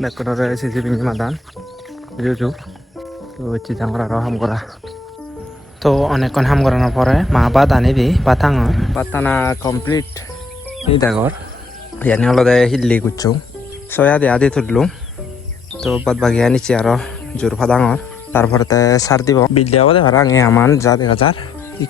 ব্যাকরণে রয়েছে যে বিনি মাদান জুজু তো হচ্ছে আমার আরও হাম করা তো অনেকক্ষণ হাম করানোর পরে মা বাদ আনি দি পাতাঙর পাতানা কমপ্লিট। এই ডাগর ইয়ানি অলদে হিল্লি কুচ্ছু ছয়া দিয়ে আদি তুললু তো বাদ বাকি আনিছি আরও জোর ফাদাঙর তারপরে সার দিব। বিল্লি আবাদে ভাড়া আঙে আমান যা দেখা যার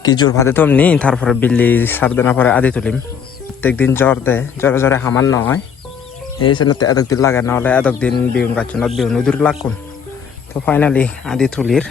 কি জোর ভাতে তো নি তারপরে বিল্লি সার দেনা পরে আদি তুলিম প্রত্যেক দিন জ্বর দে জ্বরে জ্বরে হামান নহয়। এই সেনত এদক দিন লাগে নহলে এদক দিন বিহুন গাছনত বিহুন দূর লাগুন তো ফাইনালি আদি তুলির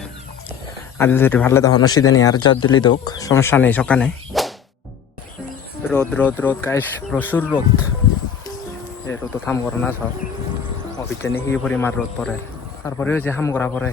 আদি তুলি ভালো তখন অসুবিধা নেই আর জ্বর দিলি দোক সমস্যা নেই সকানে রোদ রোদ রোদ গাইস প্রচুর রোদ। এই রোদ থাম করে না সব অভিজ্ঞানী সেই পরিমাণ রোদ পরে তারপরেও যে হাম করা পরে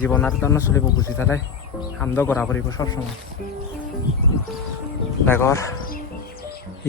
জীবন আর জন্য চলিব বুঝি তাহলে হাম তো করা পড়িব সবসময় দেখর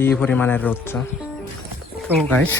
এই পরিমাণের রোদ। তো গাইস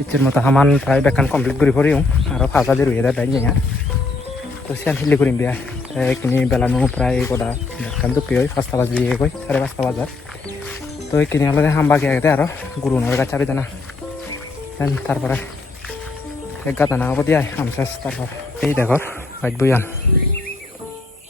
ইচ্ছের মতো হামান প্রায় বেকান কমপ্লিট করে পড়িও আরও ফাঁসা দিয়ে রুইয়ে দেয় নিয়ে। তো সিয়ান হিলি করিম বিয়া এইখিনি বেলানো প্ৰায় কদা বেকান দুপি হয় পাঁচটা বাজি গৈ চাৰে পাঁচটা বজাত তো এইখিনি হ'লে হাম বাকি আগতে আৰু, গুৰু নগৰ গাছ চাবি দানা দেন তাৰপৰা এক গাঁত দানা হ'ব দিয়া চেচ তাৰপৰ এই দেখৰ বাইত বৈয়ান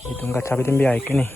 এইটো গাছ চাবি দিম বিয়া এইখিনি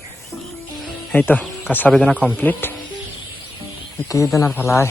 সেইটো গাছ চাবি দানা কমপ্লিট কি দানাৰ ভালাই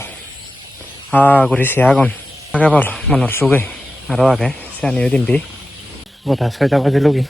হা ঘূৰিছে আগন আগে বল, মনৰ চুগে, আৰু আগে চিয়ানিও দিমবি। গোটা ছয়টা বাজিলো কি?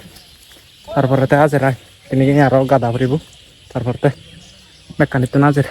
তারপরে তে আজের আয় কিনে আরও গাদা ভরিব তারপরে মেকানিক তো নাজের